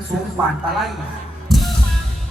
เนี่ยเสียงสูงหวานตะไล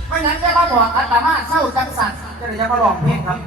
ไม่นั้นจะมาบอกอัตมาเศร้าจังสันจะเลยจะมาลองเพลงครับ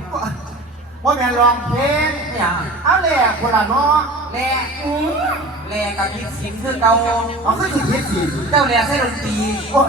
ว่าแม่นลองเพลงเนี่ยเอาแหละคนละเนาะแล่แล่กับพิษสิงคือเก่าเอาขึ้นสิคิดสิเจ้าแล่ใช้ดนตรีโอ้ย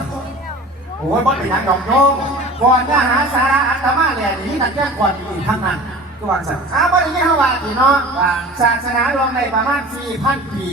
โอ้ยบ่เป็นหยังดอกโยมก่อนจะหาสาระอัตมาแหละนี่นั่นแค่ก่อนอีกทั้งนั้น ก็วางสัตว์อ้าวบ่ได้ยินเฮาว่าสิเนาะศาสนาลงในประมาณ4,000ปี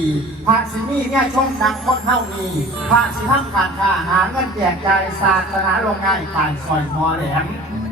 พระสิมีเนี่ยชมดังคนเฮานี่พระสิทำการค้าหาเงินแจกจ่ายศาสนาลงง่ายขายซอยหอแหลม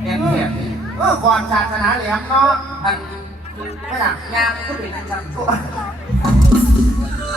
แอนเทียบเออก่อนศาสนาแหลมเนาะอันไม่อยากงามก็เป็นอันจำ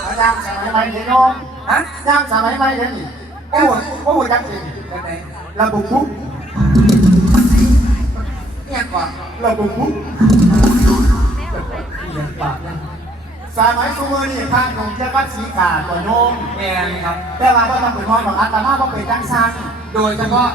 อาจารย์สมัยใหม่เดี๋ยวโยมฮะอาจารย์สมัยใหม่เดี๋ยวนี้โอ้โหโอ้โหจังสิกันไหนระบุปุ๊บเนี่ยก่อน ระบุปุ๊บสมัยสุเมอนี่พระหนุ่มจะวัดสีขาตัวโยมแมนครับ แต่ว่าก็ต้องเป็นพ่อของอาตมาก็เป็นจังซันโดยเฉพาะ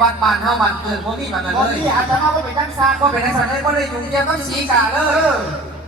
วัดบ้านเฮาบ้านเกิดพวกนี้แบบนั้นตอนเลยนี้อาตมาก็เป็นจังซันก็เป็นนักสัตว์เลยก็ได้ยุ่งเกี่ยวกับสีกาเลเอยอ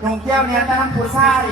หนุ่มเกี้ยวเนี่ยจะทำผู้ชาย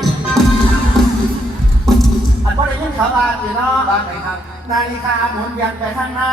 อันก็ได้ยินเขาว่าสิเนาะบ้านไหนครับนาฬิกาหมุนเวียนไปข้างหน้า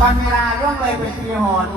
วันเวลาล่วงเลยเป็นปีหน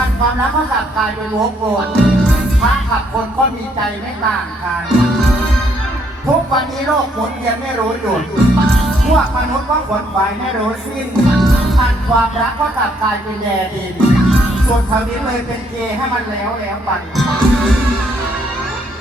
อันความรักก็กลับกลายเป็นวกวนพระขับคนก็มีใจไม่ต่างกันทุกวันนี้โลกหมุนเวียนไม่รู้หยุดพวกมนุษย์ก็ขนไปไม่รู้สิ้นอันความรักก็กลับกลายเป็นแย่ดินส่วนแถวนี้เลยเป็นเกย์ให้มันแล้วแล้วไป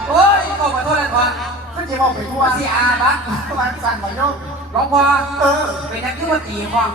โอ้ยก็ขอโทษแล้วก่อนก็จะบอกไปทั่วสีอาบักวันสั่นมาโยกหลวงพ่อเออเป็นนักที่ว่าตีกลอง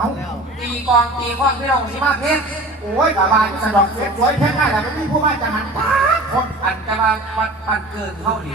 เอาตีกลองตีกลองพี่น้องสีมาเพชรโอ้ยกะบาลสะดอกเสียสวยแค่ง่ายแต่ไม่มีผู้มาจากหันป้าคนอันจะมาวัดปันเกินเข้าดิ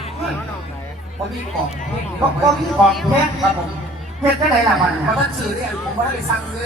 ผมมีกล่องเพชรก็ก็มีของเพชรครับผมเพชรจะไหนล่ะมันเพราะท่านสื่อเนี่ยผมก็ได้สั่งซื้อ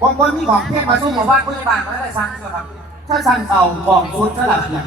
ผมก็มีของเพชรมามาสู้สู้หมู่บ้านผู้ใหญ่บ้านก็ได้สั่งซื้อครับถ้าสั่นเอากองชุดสลับเนี่ย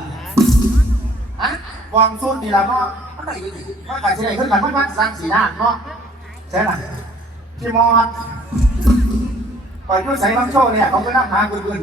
ฮะกองชุดนี่ละเนาะมันไหนอยู่ดิก็ขายที่ไหนขึ้นกันมันมันสั่งสีหน้าเนาะใช่ไหมพี่มอด ปล่อยผู้ใส่บางโชว์เนี่ยเขาก็นั่งหาคุณคุณ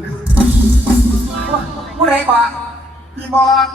ผู้ใดกว่าพี่มอด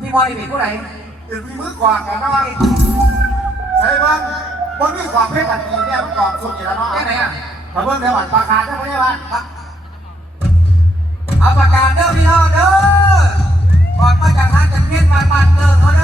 พี่มอนี่เป็นผู้ใดเดี๋ยวพี่มือกวางกันเนาะใช่บ้างบนมีของเพชรตัดทีเนี่ยมันกองชุดนี่ละเนาะแค่ไหนอะมาเบิ่งเดี๋ยวหวันปลาคาใช่ไหมเนี่ยบ้านเอาประกาศเด้อพี่น้องเด้อก่อนมาจากทางจันเพียนมาปันเกินเขาเด้อ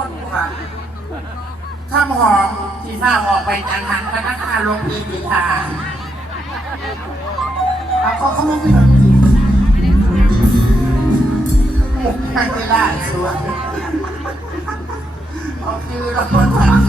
ว่าหมดผู้ขาข้ามหอมที่ข้าออกไปจังหันพนักงานลงปีปีทาเอาเขาเขาไม่ได้แบบนี้หมุกไม่ได้สวยเอาคือเราคนทำ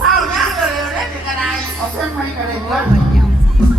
เศร้ายักเลยเล่นกระไดเอาเส้นไม้กระไดเยอะ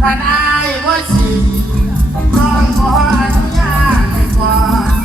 กระไดว่าสิร้อนร้อนุญาตะโกน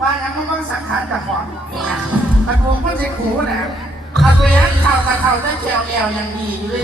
ว่าอย่างนั้นมันสังขารจากก่นตะกูมันจะขู่แหละตะกูยัเข่าตะเข่าจะเขียวเอวยังดียู่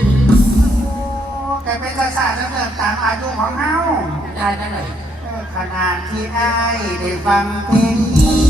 แต่เป็นศาสตร์เสริมตามายุของเฮาได้ได้เยขนาที่ไอ้ได้ฟังเพลงนี้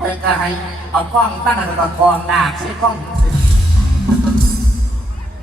เป็นกระไรเอากล้องตั้งแต่ตอนกองหนาเช็ดกล้อง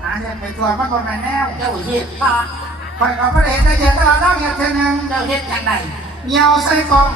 หาเห็นไปตัวมันคนแม่แนวเจ้าเฮ็ดป้าคอยเอาประเด็นได้เห็นตลอดต้องเห็นเช่นหนึ่งเจ้าเฮ็ดยังไงเหี่ยวใส่กล่อง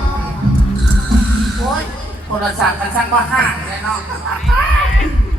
โอ้ยโทรศัพท์กันช่างว่าห้างแน่นอน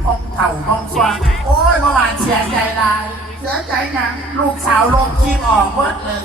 ห้องเถ่าห้องสว่างโอ้ยเมื่อวานเสียใจได้เสียใจหยังลูกสาวลงคลิปออกเบิดเลย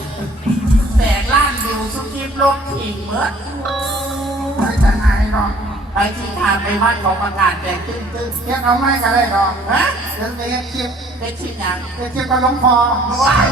แตกล้านวิวสุคลิปลงทิ้งเบิดไม่จะหายหรอก ไปที่ทางไปวัดของประกาศแตกตื้นตื้นเฮ็ดเอาไม่ก็ได้หรอกฮะเดี๋ยวไปเฮ็ดคลิปได้ชิ้นยังเฮ็ดคลิปก็หลวงพอว้าย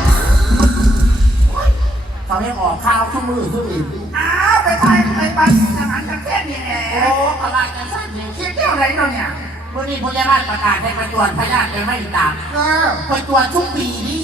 เขาให้ออกข้าวทุกมือทุกอีกอ้าวไปถ่ายไปบัตรทหารจังเทศนี่แหละโอ้ตลาดกันสั้นเดียวคลิปเที่ยวไหนเนาะเนี่ยเมื่อนี้พยาบาลประกาศให้ไปตรวจพยาธิไปไม่ตามเออไปตรวจทุกปีนี้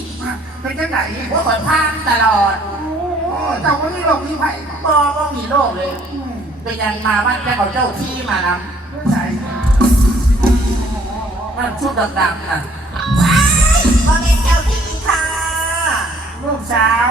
เป็นจังไหนว่าข่อยพานตลอด โอ้เจ้าก็มีลงมีไผ่บอก็มีโรคเลยอืม เป็นยังมาบ้านแกของเจ้าที่มานเรื่องไหนำนั่นชุดดำๆน่ะก็เป็นเจ้าที่ค่ะลูกสาว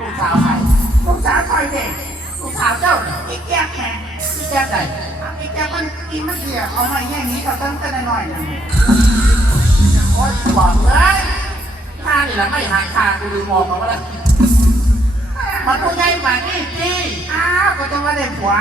ลูกสาวใครลูกสาวคอยเด็กลูกสาวเจ้าเนี่ยอีกแก้แม่ที่แก้ไหนอีกแก้มันกินมันเสียเอาไว้แง่นี้กับตั้งแต่หน้อยนะโอ๊ยบอกเลยข้านี่แหละไม่หางคากูดูมองมาว่าแล้วมันผู้ใหญ่มานี่จีอ้าวก็จะว่าได้ผัว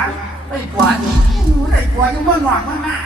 ไม่กลัวนี่อู้ได้ผัวอยู่เมืองนอกเมืองหน้า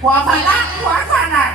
กลัวไปละผัวขนาด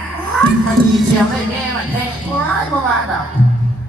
มันมีเชียวได้แม่มันแท้โอ้ยบ่ว่าดอก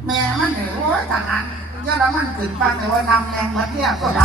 แม่มันเหนือโอ้ยทหารเยอะแล้วมันขึ้นฟังแต่ว่านำแรงเหมือนเนี่ยก็ได้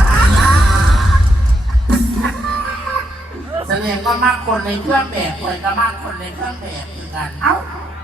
แสดงว่ามากคนในเครื่องแบบคนก็มากคนในเครื่องแบบเหมือนกัน เอ้า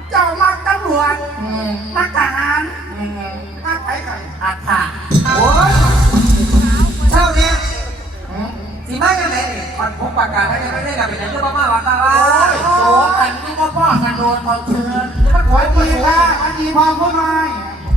เจ้ามักตำรวจอืม มันพกปากกาให้ยังไม่ได้กับเป็นยังเจะมามาว่าตาว่าโอ้โสกันนี่ก็พ่อกันโดนเขาเชิญมันโอ้โวยยดีดีค่ะมันดีพอผู้น้อย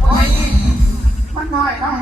โอ้ยมันน้อยเนาะ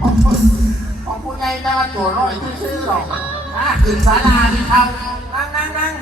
ของผู้ของผู้ใหญ่ได้ว่าตัวร้อยชื่อๆหรอกอะขึ้นศาลาที่เขานั่งนั่งนั่ง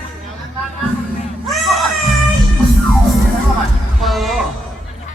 เออ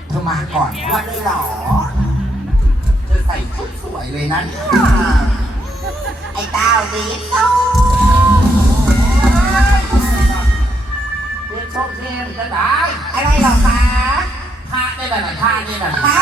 เธอมาก่อนวันเลยหรอเธอใส่ชุดสวยเลยนะเนี่ย ไอ้ดาวดีสู้เรียนโชคเทียนจะได้อะไรหรอคะท่าได้แต่ละท่านี่แหละฮะ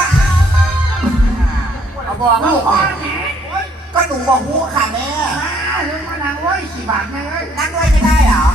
เอาบอกลูกพ่อเนี่ยแม่โอ้ยก็หนูบอกหูค่ะแม่มาเรื่องมานั่งโอ้ยสี่บาทแม่เอ้ยนั่งด้วยไม่ได้เหรอ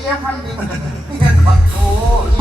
เรียกคำยิงเรียกคำยิงโอ้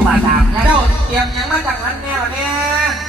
มาถามเนี่ยเจ้าเตรียมยังมาจากนั้นแนวเนี่ย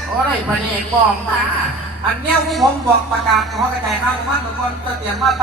โอ้ยประเด็นบอกมาอันเนี้ยที่ผมบอกประกาศขอกระจายข้าวมันทุกคนจะเตรียมมาไป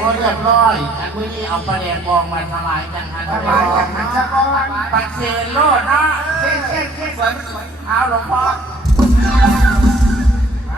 โอ้เรียบร้อยอันนี้เอาประเด็นบองมาถวายจังหันสบายจากนั้นจะก่อนปักเชนโลดนะเช็ดเช็ดเช็ดสวยไม่สวยเอาหลวงพ่อ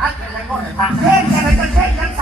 อาจจะยังก็เห็นทางเช็ดจะไปจะเช็ดยังสั่น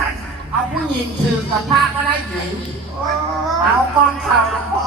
เอาผู้หญิงถือกับผ้าก็ได้หญิงโอ้ยเอากล้องเข่าหลวงพ่อ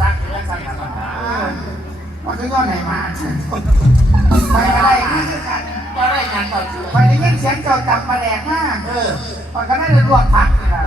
สักเรื่องสักอย่างมันคือย้อนไหนมาไปอะไรนี่คือกันก็ได้งานต่อเชื่อไปได้ยินเสียงเจ้าจับมาแดกมากเออมันก็ได้รวดผักนี่แหละ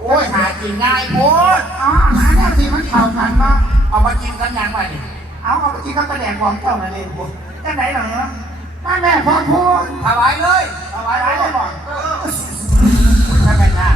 โอ้ยหากินง่ายโพดอ๋อหาแนวที่มันเข่ากันเนาะเอามากินกันยังไงดิเอาเอาไปที่เขาตะแดกวางเจ้ามาเลยบุจะไหนเหรอก มาแม่พ่อพูดถวายเลยเอาไว้ไว้ได้บ่ถ้าเป็นหน้า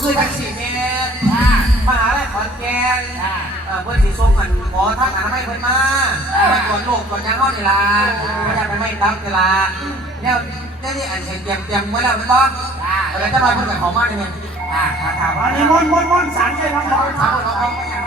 คือจังสี่เมตรอ่ามหาลัยขอนแก่นอ่าเอ่อเพื่อนสีส้มกันหมอทั้งอนามัยเพิ่นมามาตรวจโรคตรวจยาเข้าในลาไม่อยากไปไม่ตั้งเวลาเนี่ยเนี่ยนี่อันเห็นเตรียมเตรียมไว้แล้วเป็นบ้างอ่าอะไรจะมาเพิ่นกับของมากเลยเนี่ยอ่ามาถามอัว่านนี้มนต์มนต์มนต์สารใช่น้ำหอมถามคนเขาเอาไม่ยัง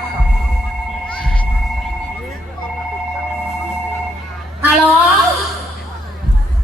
ฮัลโหล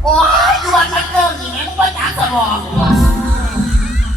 โอ้ยดวนมันเกินอย่างนี้มึงไปจับสมอง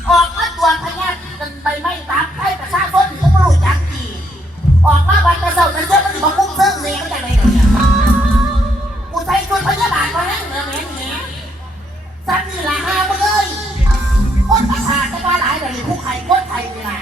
ออกมาดวนพญาเป็นไปไม่ตามให้ประชาชนเขาไม่รู้จักดีออกมาวันกระเซาจะเชื่อมันถึงมาพุ่งเซิงเสียมันจะไหนเนี่ยกูใช้ชุดพยาบาลมาแล้วเหนือแม่งเนี่ยสันนี่ละห้ามึงเอ้ยคนประสาทจะมาหลายแบบนี้ผู้ไข่คนไข่นี่ละ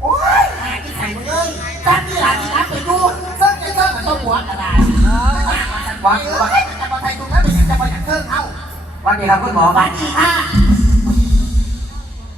โอ้ยหาที่ไข่มึงเอ้ยสันนี่ละที่นับไปดูเซิงจะเซิงกับตัวหัวกระดาษวันวันจะมาไวันนี้ครับคุณหมอวันที่ห้า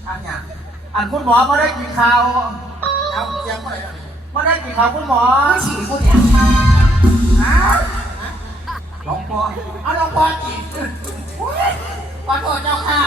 ทำอย่างอันคุณหมอมาได้กินข้าวเอาเสียงอะไรมาได้กินข้าวคุณหมอผู้ฉี่ผู้เนี่ยหลวงพ่อเอาลงบอลอีกขอโทษเจ้าค่ะ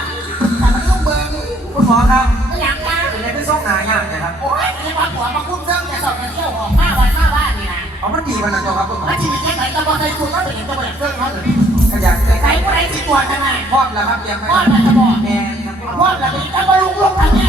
แต่มันต้องเบิร์นคุณหมอครับไม่อยากนะเป็นในที่ส่งหนาอย่างนะครับโอ้ยไอ้ความหัวมาคุ้มเครื่องจะสอบมาเที่ยวออกมาวันมาบ้านนี่นะเอามันดีมันนะเจ้าครับคุณหมอแล้วชีวิตแค่ไหนจะมาไทยคุณก็เป็นจะมาอย่างเครื่องเขาเลย ขยันเลยใครผู้ใดที่ปวดทำไมพร้อมแล้วครับเตรียมไว้พ่อมันจะบอกแมนครับคุณหมพ่ออแบบนี้จะมาลุกลุกทำไง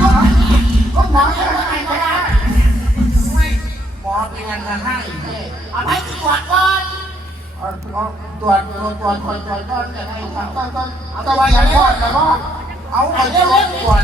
ลุกทำไงลุกหมอจะทำไงก็ได้หมอเป็นยังไงให้เอาไปที่ปวดก่อนตรวจตรวจตรวจตรวจตรวจต้นยังไงครับต้นต้นเอาตัวไปยังก่อนแล้วก็เอาไปเร็วตรวเร็จวตรวจ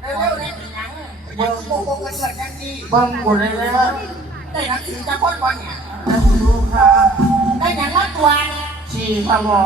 เร็วเร็วเร็วยังเบิ่งโกงกันเกิดยังดีเบิ่งกูเลยเลยได้หนังสือจะพ้นบอลเนี่ยดูค่ะได้หนังมัดตัวฉี่ค่ะหมอ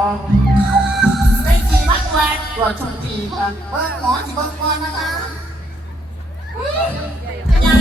ได้ขี่มัดตัวตรวจชุมทีค่ะเบิ้งหมอที่เบิ้งก่อนนะคะยัง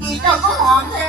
ขี่เจ้าก็หอมแท้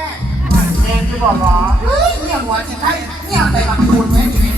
เองที่บอกหมอเฮ้ยเนี่ยหัวจิตไทยเนี่ยไปบังคูนไว้ดิ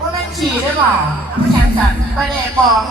ว่าแม่งฉี่ได้เปล่าไม่อยากจัดไปเด็กบอก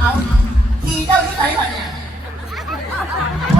เอาขี่เจ้าที่ไหนบ้เนี่ยจะเข้าลงพ่อลงพ่อลงพ่อจะเข้าจะเข้าจะเข้าเป็นหลังไปเด็กมองทุกพี่อันนี้เรียกว่าฉี่ยุบพูดปากเลยวายลูกประแดงของอะไรก็ที่นี่เขาได้บอกแก่ว่าจ่าย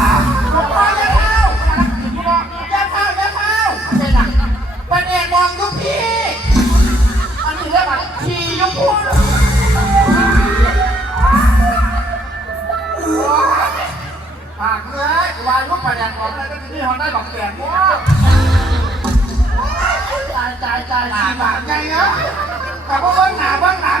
แต่ว่าเบิ้งหนาเบิ้งหลัง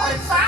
ไอ้ซ่า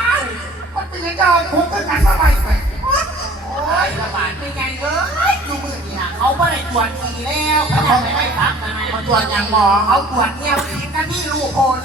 มันเป็นยังไงผมก็งันมาใหม่ไปโอ้ยระบาดเป็นไงเอ้ยดูมือนี่นะเขาไม่ได้ตรวจขี่แล้วเขาทำไม่ได้พักทำไมมาตรวจอย่างหมอเขาตรวจเนี่ยขีดหน้าที่ลูกโคน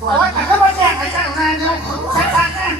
โอ้ยแต่ก็มาแจ้งให้ช่างนายดูชัดชัดนะ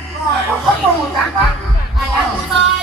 เขาปูจังปะไอ้ยังผู้ชาย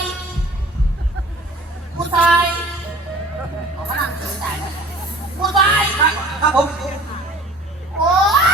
ผู้ชายเขากำลังถือจ่ายผู้ชายครับผมโอ้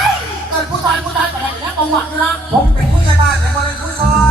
ยเกิดผู้ชายผู้ชายอะไรอย่างเงี้ยประวัตินะผมเป็นผู้ใหญ่บ้านแต่ว่าเป็นผู้ซอย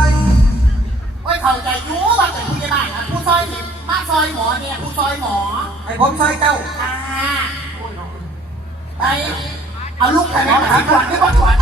โอ้ยเข้าใจรู้ว่าเป็นผู้ใหญ่บ้านนะผู้ซอยนี่มาซอยหมอเนี่ยผู้ซอยหมอให้ผมซอยเจ้าอ่าไปเอาลูกทางนี้มาตรวจที่บ้านตรวจ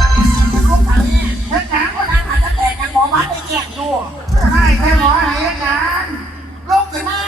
ลูกทางนี้เฮ็ดหนังก็นางอาจจะแตกยังหมอวัดไปแยกอยู่ให้แค่หมอให้งานลูกขึ้นมา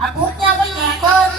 อะปุ๊กเนี่ยไปแยกเกิน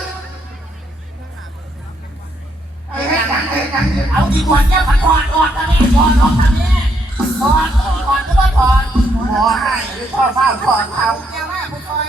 ไอ้ให้หนังไอ้หนังเอาดีกว่าเนี่ยผัดถอดออกทางนี้ถอดออกทางนี้ ถอดถอดก็ต้องถอดหมอให้หรือพ่อเฝ้าถอดเขาเนี่ยแม่ผู้ซอย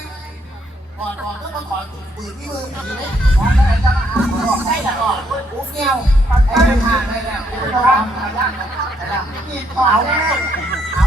ถอดถอดก็ต้องถอดปืนที่มือผีเลยหมอได้จะมาหาหมอได้แต่ถอดปุ๊กเนี่ยไอ้ทางได้แล้วทำอะไรได้นี่ขอเอาเอา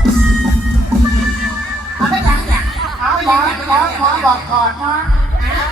เอาไม่ยังเนี่ยเอาหมอหมอหมอบอกก่อนนะ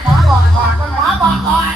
หมอบอกก่อนว่าหมอบอกก่อน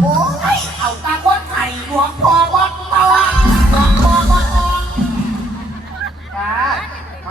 โอ้ยเอาตาก้นไข่หลวงพ่อวัดตาหลวงพ่อวัด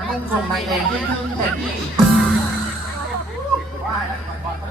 มันนุ่งส่งใบแดงที่ทึ่งแต่พี่ว่าแล้วก่อนเ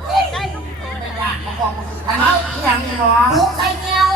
ป็นญาติของพ่อมืออัอันนี้อย่างนี้หมอปุ๊กใส่เงี้ยว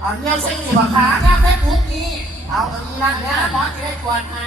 เอาเนี่ยเส้นนี่บ่คะแค่แค่ปุ๊กนี้เอาอันนี้นั่นเนี่ยหมอจะได้ตรวจให้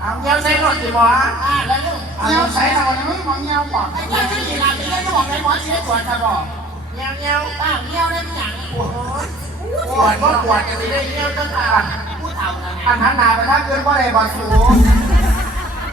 เอาเงี้ยเส้นรถสิหมออ่าแล้วลูกเงี้ยวใส่เราเนี่ยไม่มองเงี้ยก่อนไอ้เงี้ยวที่หลานที่ได้จะบอกในหมอจะได้ตรวจตลอดเงี้ยวเงี้ยวอ้าวเงี้ยวได้ไม่อย่างปวดปวดก็ปวดจะได้เงี้ยวตั้งแต่พูดเท่านั้นอันหันหน้าไปทางอื่นก็ได้บ่สูง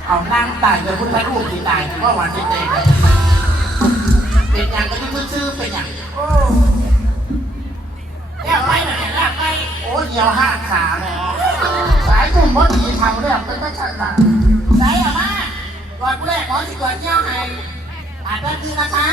เอานั่งตายเลยพุทธรูปที่ตายก็วันที่เตะเป็นอย่างก็ที่งชื่อเป็นอย่างโอ้แล้วไปไหนแล้วไปโอ้เดียวห้าขาแม่สายกลุ่มมดหนีทาเรียกเป็นไม่ใช่หลังไหนอะมาก่อนแรกขอสิก่อนเที่ยวให้อ่านแป๊บนึงนะคะ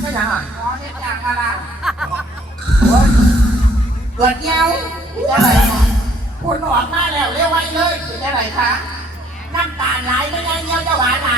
ไม่ยังอะขอเรียกจากอะไรโอ้ยเกิดเที่ยวจะไหน คุณออกมาแล้วเรียกไว้เลยจะไหนคะน้ำตาลไหลไม่ได้เงี้ยวจะหวานไหล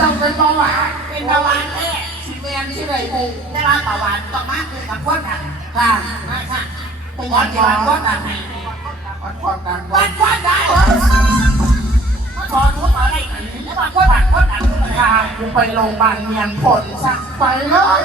ต้องเป็นเบาหวานเป็นเบาหวานแท้ชิเมนที่ไหนกูได้รับเบาหวานต้องมากคือกับคนกันค่ะมาค่ะเป็นวันที่วันก็ตัดให้วันความดังวันความดังมาขอรู้ขออะไรกันแล้วมาคนบัตรคนดังด้วยค่ะกูไปโรงพยาบาลเมียนผลสักไปเลย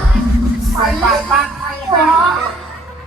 ไปไปไปไปไป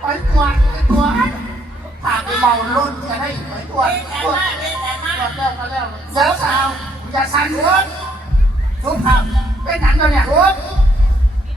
ไปตรวจไปตรวจ พาไปเมารุ่นจะได้ไปตรวจตรวจตรวจแล้วก็แล้วเดี๋ยวสาวอย่าสั่นเถิดทุกคำเป็นหนังตัวเนี่ยทุก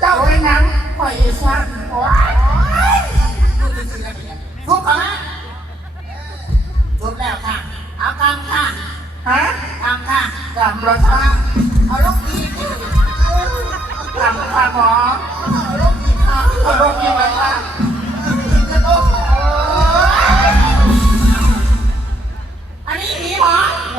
เจ้าเป็นหนังปล่อยสั่นโอ้ยทุกคำทุกแล้วค่ะเอากำค่ะฮะกำค่ะกำรถค่ะเอาลูกดีดีกำค่ะหมอเอาลูกดีค่ะเอาลูกดีไว้ค่ะ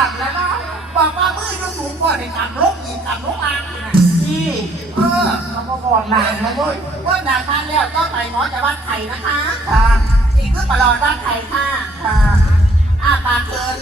กลับแต่ก็กลับแล้วนะบอกว่ามืออยู่สูงกว่าในกลับลกอีกกลับลกอ่างนะพี่เออเขาก็บอกนางนะเว้ยว่านาทานแล้วต้องไปหมอจะวัดไข่นะคะค่ะอีกคือประหลอดวัดไข่ค่ะค่ะอ้าปากเคิน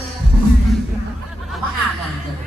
เอามาอ่านหน่อยเถอะ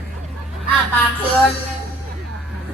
อ้าปากเคิน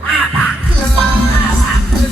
อ้าปากเคินอ้าปากเคิน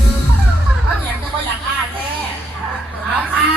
ก็เหนียงจะก็อยากอ้าแท้เอาค่ะ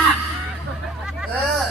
เออ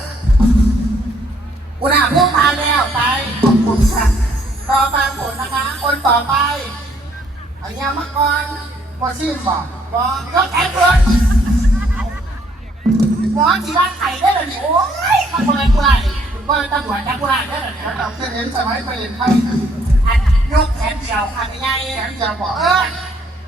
อุณหภูมิพาแล้วไป ขอบคุณค่ะรอฟังผลนะคะ คนต่อไปอันนี้มาก่อนบอซิมบอกบอกยกแขนเกินหมอที่ว่าไข่ได้เลยนี่โอ้ยมันคนไรกูไรคุณก็ตำรวจจับกูไรได้เลยเนี่ยเราเคยเห็นสมัยไปเห็นไข่อันยกแขนเดียวค่ะไม่ใหญ่แขนเดียวบอกเออ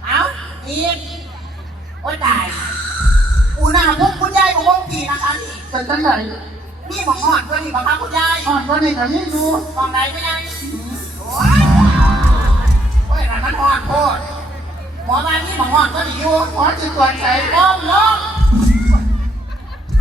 เอาอีกโอ้ยตายอุณหภูมิคุณยายของวงผีนะคะนี่เป็นจังไหน มีหมองหอดก็นี่บังคับคุณยายอ่อนก็นี่กับนี่ดูมองไหนไม่ยังโอ้ยโอ้ยนั่นมันหอดโคตรหมอมานี่หมองหอดก็ดีอยู่หมอจิตตรวจใจล้มล้ม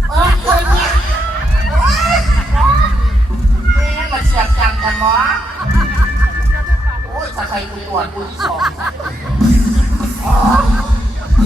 เปิดเกินเนี่ยนี่มาเสียบจังกันหมอโอ้ยถ้าใครกูตรวจกูที่สองอ๋อ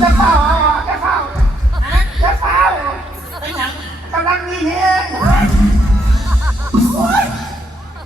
จะเฝ้าจะเฝ้าฮะจะเฝ้าเป็นหยัง กำลังมีเฮง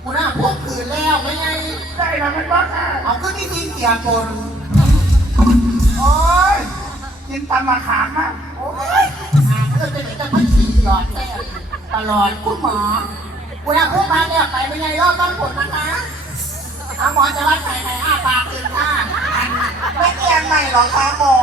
กูน่าพวกคืนแล้วไม่ไง ได้แล้วมันบ้าค่ะเอาขึ้นที่ทีเกียร์กลโอ้ยกินตำมะขามมากโอ้ยหาเพื่อนเป็นจะมาขี่หลอดแท้ตลอดคุณหมอกูน่าพวกมาเนี่ยไปไม่ไงรอบต้องผลนะคะเอาหมอจะวัดไข่ไข่อ้าปากคืนค่ะไม่เอียงไหนหรอคะหมอ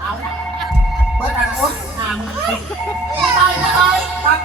เอาเบิร์ดอันโอ๊ตหามึงไม่ไปไม่ไปครับ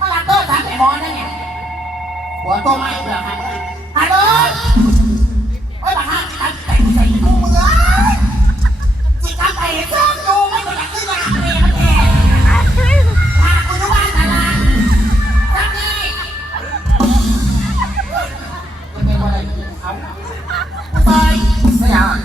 มาลักเตอร์ถามไอ้หมอนั่นเนี่ยหัวโตไม่เปลือกหันหันเลยโอ้ยบังคับจิตใจใส่กูมือจิตใจใส่เสื้อกูไม่อยากขึ้นมาเมย์มันแทนพากูทุกบ้านตลาดจังนี่จะเป็นอะไรเอาไปไม่ยังอะ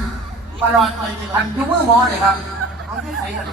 ปลอดไปจิตอันยูมือหมอเลยครับเอาที่ใส่กัน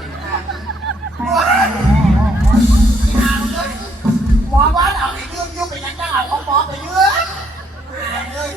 หมอว่าเอาไปยืมยืมไปยังจะเอาของหมอไปยืมเลย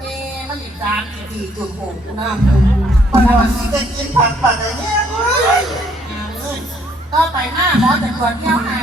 มีมันอีกสามสิบสี่จุดหกนะปวดที่จะกินผักปัดอะไรเนี่ยก็ไปหน้าหมอแต่ตรวจเที่ยวไห้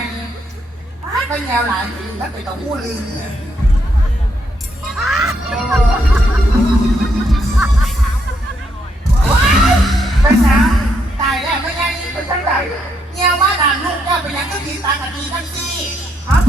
เป็นแนวหลายแล้วไปกับผู้ลืมเป็นน้ตายแล้วไม่ไงำเป็นจังไหน เงี้ยวมาด่านลูกแก้วไปยังก็ดีตากะดีทั้งซี่ครับ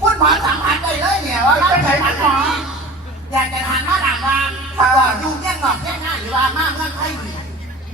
คุณหมอสัมผัสได้เลยเนี่ยว่าร่างกายมันหมออยากจะทานมาด่างวางก่อนอยู่เงี้ยงหนอกเงี้ยงง่ายหรือว่ามากเงื่อนไข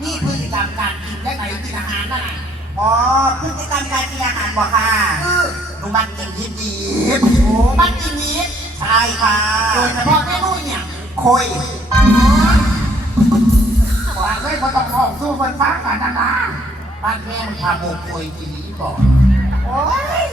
นี่พฤติกรรมการกินได้ไหนกินอาหารนั่นแหละอ๋อพฤติกรรมการกินอาหารบ่ค่ะคือหนูมันกินดีดีโอ้มันกินนี้ใช่ค่ะโดยเฉพาะแม่นุ่ยเนี่ยคุยว่าไม่ต้องบอกสู้คนฟ้ากันนะ นะบ้านแม่มันพาโมกุยทีนี้ก่อนโอ้ย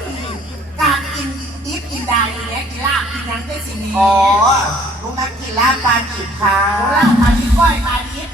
การกินดิบกินดายเนี่ยกินลาบกินหยังได้สินี้อ๋อลุงนักกินลาบปลาดิบค่ะลาบปลาดิบก้อยปลาดิบ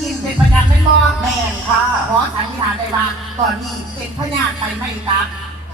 กินเป็นประจำไม่มองแม่ค่ะขอสันนิษฐานได้ว่าตอนนี้เป็นพญาไปไม่ตับ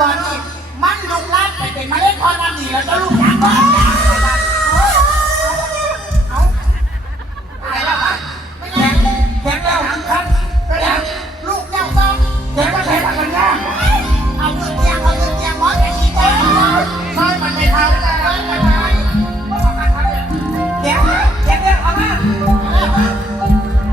ตอนนี้มันลุกลามไปเป็นมะเร็งคอน้ำดีแล้วก็ลูกหยังบ้านเ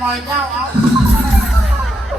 มาเลอยเจ้าเอา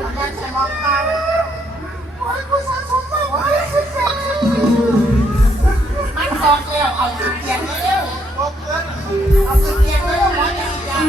มันได้ใช้มองตาโอ้ยกูสะสมมากโอ้ยมันคอเกลียวเอาขึ้นเตียงเร็วเอาขึ้นเตียงเร็วหมอจะอีกอย่าง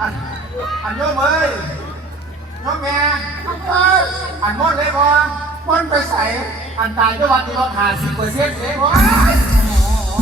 อันอันโยมเอ้ยโยมแม่อันมดเลยพอ มดไปใส่อันตายด้วยวันที่เราหาสิบเปอร์เซ็นต์เลยว้าย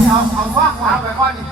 เอาเอาฟ้าขวาไปก่อนนี่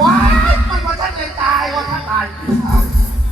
ว้ายมันว่าท่านเลยตายว่าท่านตาย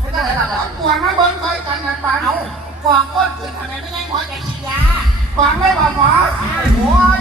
ไม่ได้หรอกกวางมาเบิ้งเคยกันกันปานเอากวางก้นขึ้นทำไมไม่ได้หมอจะฉีดยากวางไม่บอกหมอโอ้ย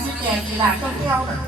งองค์พระชิแจงกีฬาต้องเที่ยวๆน่ะ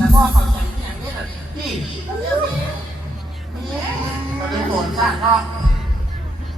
แล้วก็เขาใจอย่างนี้เลยพี่ตอนนี้โดนสร้างเนาะ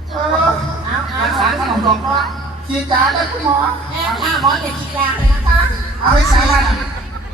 เออเอาเอารักษาขนมดอกเนาะฉีดยาได้คุณหมอแม่ถ้าหมอจะฉีดยาเลยนะคะ เอาไปใส่มัน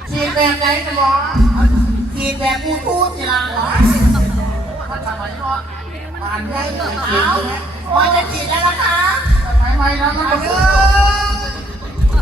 ฉีดแบบไหนกันหมอฉีดแบบบูทูธกีฬาเหรอมันทำไมเนาะมันได้เลยเอาหมอจะฉีดแล้วนะคะทำไมไม่นะมันหนึ่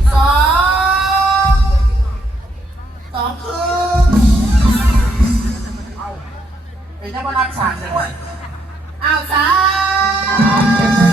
งสอง สองคืนเอาเป็นเจ้าพนักงานเลยเอาสาม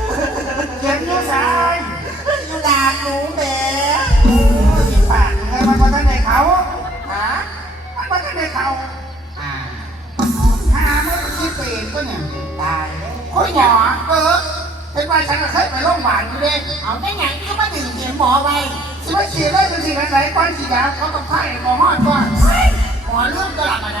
ยาเขาต้องไข้หมอฮอดก่อนเฮ้ยหมอเรื่องตลับอะไร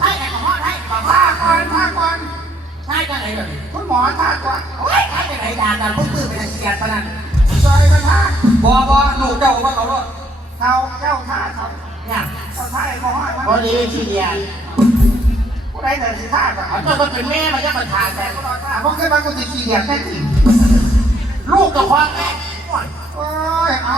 ให้แอลกอฮอล์ให้บอกท่าว่าก่อนท่าก่อนให้กันไหนเลยคุณหมอท่าก่อนโอ้ยให้กันไหนด่ากันพุ่งปืนเป็นเกียรติปนันซอยกันท่าบอบอลูเจ้าว่าเขาด้วยเขาเจ้าท่าเขาเนี่ยเขาท่าไอ้หมอฮอดพอดีทีเดียวผู้ใดแต่สิท่าก่อนเขาจะมาเป็นแม่มันจะมาทานแต่อะพวกเคยมากูติดขี้เดียดแค่จริงลูกกับความแม่โอ้ยอ๋อ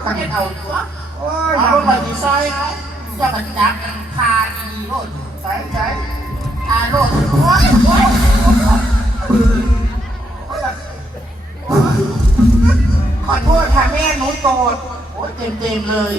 เขาจะเอาตัวโอ้ย เอาลงไปที่ซอยจะมาจับคาอีโรดใส่ใส่คาโรดโอ้ยโอ้ยขอโทษค่ะแม่หนูโตดโอ้ยเต็มเต็มๆเลย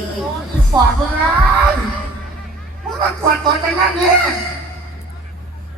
ปอดมึงเลยมึงมาตรวจตัวจังนั้นนี่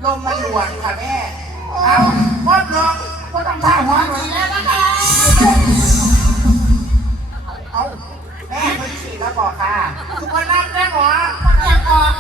ลมมันหลวงค่ะแม่ เอาพอดลงก็ต้องท่าหัวหน่อยฉีแล้วนะคะเอา แม่คุณฉีดแล้วบอกค่ะทุกคนนั่งได้หมออยากออก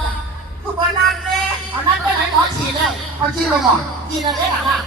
คือว่านั่นเน่เอานั่นไปไหนหมอฉีดแล้วเอาชี้ลงหมอฉีดอะไรหรอคะ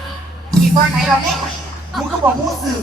ฉีดตอนไหนเราเนี่ยมึงก็บอกมู้สื่อ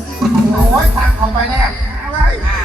โอ้ยทางของไปแน่อะไรอ่า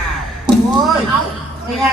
โอ้ยเอาเป็นไง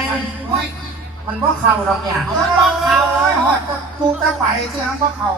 โอ้ยมันก็เข่าเราเนี่ยมันบอกเข่าโอ้ยหอดกูจะไปที่นั่นก็เข่า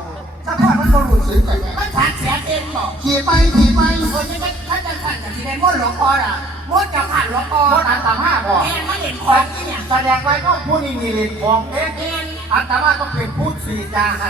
สักพักมันก็หลุดซื้อไปไงมันขาดเสียเองบอกขี่ไปขี่ไปคนนี้ถ้าจะสั่นกับที่ในมดหลวงพ่ออะ มดจะผ่านหลวงพ่อรถอันตรายบอกแม่มาเห็นของที่เนี่ยแสดงไว้ก็ผู้นี้มีเรื่องของเอ๊ะเอ็นอันตรายต้องเป็นผู้สีจาให้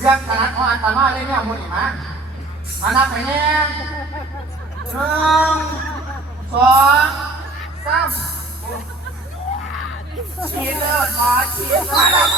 เรื่องขนาดของอันตรายเลยเนี่ยมันนี่มามานับไปแน่หนึ่งสองสามฉีดเลยขอฉีดมาแล้ว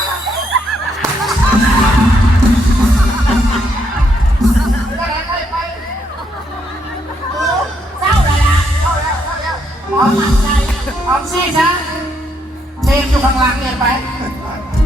แล้วหมอมั่นใจเอาสิซะเมมอยู่ข้างหลังเนี่ยไป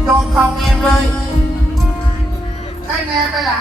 โยนเข้าเมมเลยใช่แน่ไปล่ะ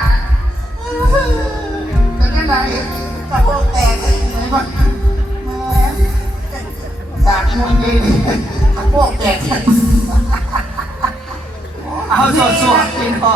เป็นยังไงกระโปรงแตกเลยบ้างจากมุนดีกระโปรงแตกเอาสดสดกินพอ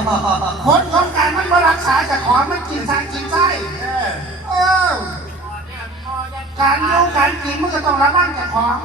ผลของการมันมารักษาจากของมันกินทางกินไส้เออ การอยู่การกินมันก็ต้องระวังจากของ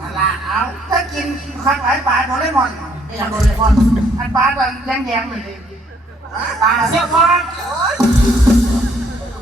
นั่นละเอาถ้ากินข้างหลายปลาโดเรมอนไม่อยากโดเรมอนอันปลาแบบแยงๆเลยปลาเสียฟอง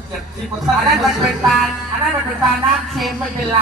เก็บที่ปอันนั้นมันเป็นปลาอันนั้นมันเป็นปลาน้ำเค็มไม่เป็นไร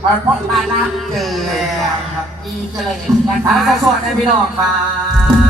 เพราะปลาน้ำเกลือครับอีกอะไรอย่างนี้นะคเอารับสดๆให้พี่น้องครั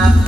บ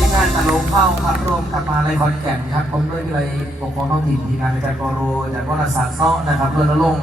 ทีมงานตลกเข้าครับรวมกับมาในคอนแก่นครับผมด้วยวิเลยปกครองท้องถิ่นทีมงานในการกโรจากวารสารซ้อนะครับเพื่อนลง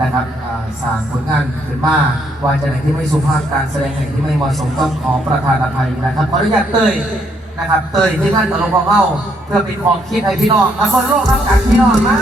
นะครับอ่าสร้างผลงานขึ้นมาว่าจะไหนที่ไม่สุภาพการแสดงไหนที่ไม่เหมาะสมต้องขอประทานอภัยนะครับขออนุญาตเตยนะครับเตยที่ท่านตลกของเข้าเพื่อเป็นของคิดให้พี่น้องมาคนโลกรับจากพี่น้องมา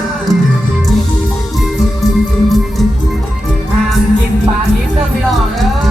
ห้ามกินปลาดิบเด้อพี่น้องเด้อ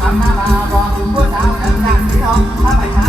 ทำหน้ามาบอกผู้สาวนั้นงานพี่น้องถ้าไปหา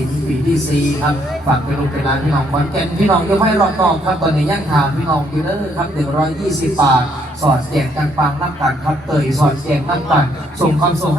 นครศรีปีที่สี่ครับฝากไปลูกไปร้านพี่น้องขอนแก่นพี่น้องยังไม่รอตอบครับตอนนี้ย่างถามพี่น้องอยู่เด้อครับ 120 บาท สอดแจกกันปังน้ำกันครับเตยสอดแจกน้ำกันส่งความส่งให้